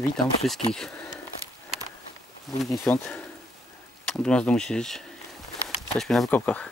Witam wszystkich. Dzień świąt. Z domu siedzieć. Jesteśmy na wykopkach.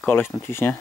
Koleś tam ciśnie.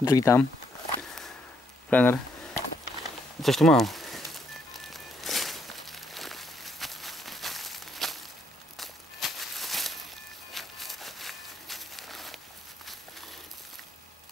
Drugi tam. Plener. Coś tu mam.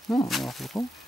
No, nie ma tylko.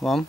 Co mam?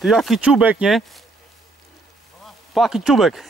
Ty jaki czubek, nie? Paki czubek.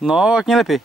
No, jak nie lepiej.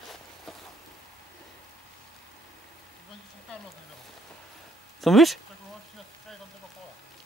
Co mówisz?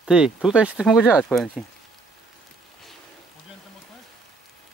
Ty, tutaj się coś mogło dziać, powiem ci.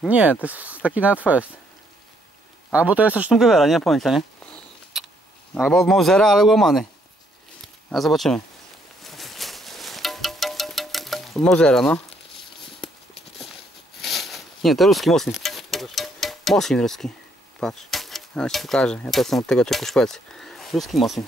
Nie, to jest taki nawet fest. Albo to jest też Stumgewera, nie mam pojęcia, nie? Albo od Mausera, ale łamany. A zobaczymy. Mausera, no. Nie, to ruski Moslin. Moslin ruski. Patrz. Ja ci pokażę. Ja to jestem od tego czeku Szwecji. Ruski Moslin.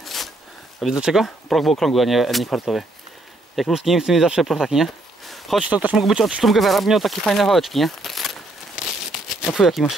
A wiesz dlaczego? Proch był okrągły, a nie, a nie kwartowy. Jak ruski Niemcy mieli zawsze proch taki, nie? Choć to też mógł być od Sturmgewera, miał takie fajne wałeczki, nie? A tu jaki masz?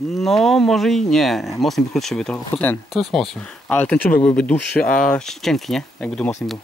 No, może i nie. Moslin był krótszy, by trochę ten. To jest Mosin. Ale ten czubek byłby dłuższy, a cienki, nie? Jakby tu mocniej był.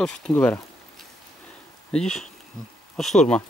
To już Sturmgewera. Widzisz? Od szturma.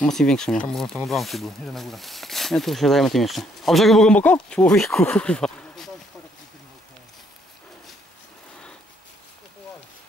Mocniej większy miał. Tam tam odłamki były. Idę na górę. Ja tu się zajmę tym jeszcze. A brzegu był głęboko? Człowieku, kurwa.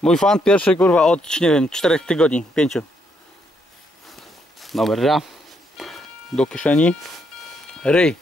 Mój fan pierwszy, kurwa, od, nie wiem, 4 tygodni, 5. Dobra. Do kieszeni. Ryj.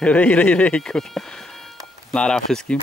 Ryj, ryj, ryj, kurwa. Nara wszystkim.